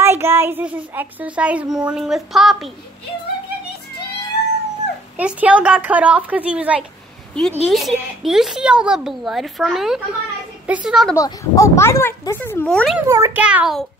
Hi guys, this is exercise morning with Poppy. Hey, look at his tail. His tail got cut off because he was like, you do you see do you see all the blood from it? Come on. This is all the blood. Oh, by the way, this is morning workout.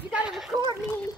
You gotta record me.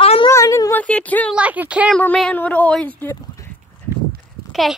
I'm running with you too, like a cameraman would always do. Okay.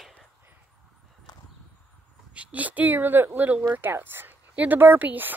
Just do your little, little workouts. Do the burpees.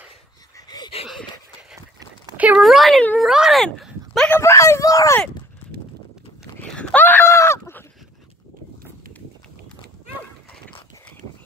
Okay, we're running, we're running. Make a rally for it. Ah!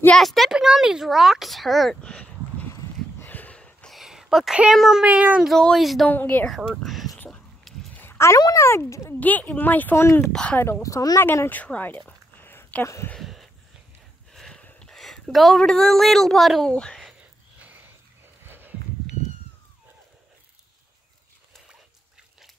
Yeah, stepping on these rocks hurt. But cameramen always don't get hurt. So. I don't want to get my phone in the puddle, so I'm not going to try to. Okay. Go over to the little puddle.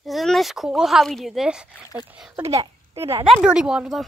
Isn't this cool how we do this? Like, look at that. Look at that. That dirty water, though.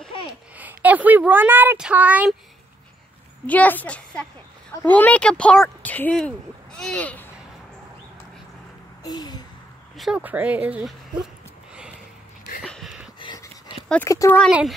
Okay. If we run out of time, just Wait a second. Okay. we'll make a part two. You're so crazy. Let's get to running.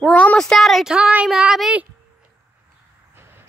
We're almost out of time, Abby.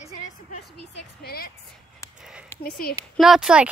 Isn't it supposed to be six minutes? Let me see. No, it's like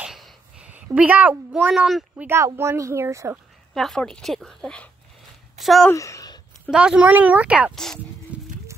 we got one on. We got one here, so we got forty-two. So those morning workouts.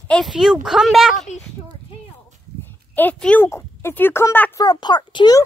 If you come back, Bobby's short tail. if you if you come back for a part two,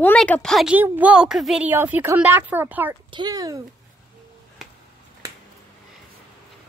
we'll make a pudgy woke video. If you come back for a part two.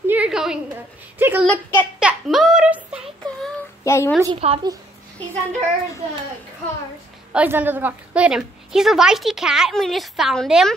You're going to take a look at that motorcycle. Yeah, you want to see Poppy? He's under the cars. Oh, he's under the car. Look at him. He's a feisty cat, and we just found him.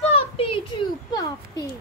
Poppy, Drew, Poppy.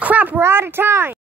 Crap, we're out of time.